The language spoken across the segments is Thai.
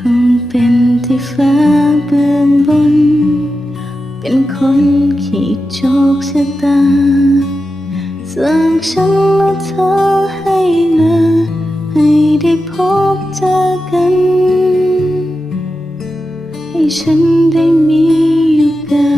คงเป็นที่ฟ้าเบื้องบน เป็นคนขีดโชคชะตาสร้างฉันและเธอให้มาให้ได้พบเจอกัน ให้ฉันได้มีโอกา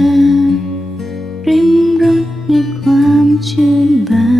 สริมรสในความชื่นบาน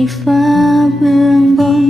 ที่ฟ้าเบื้องบน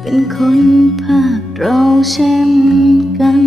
เป็นคนภาคเราเช่นกัน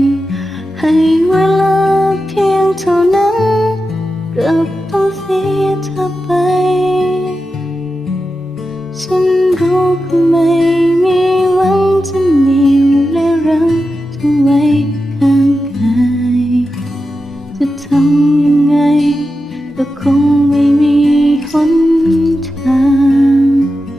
ให้เวลาเพียงเท่านั้นเกับต้องเสียเธอไป ฉันรู้ก็ไม่มีหวังจะหนิ่วและรักเธอไว้ข้างกายจะทำยังไงก็คงไม่มีหน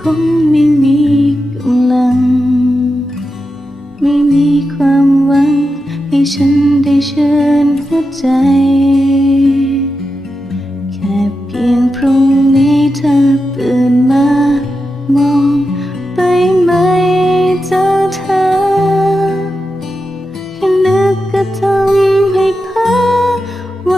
คงไม่มีกำลัง ไม่มีความหวัง ให้ฉันได้เชิญหัวใจ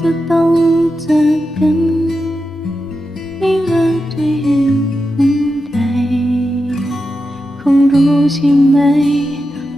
จะต้องจากกัน ไม่ว่าด้วยเหตุผลใด คงรู้ใช่ไหม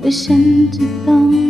ว่าฉันจะต้อง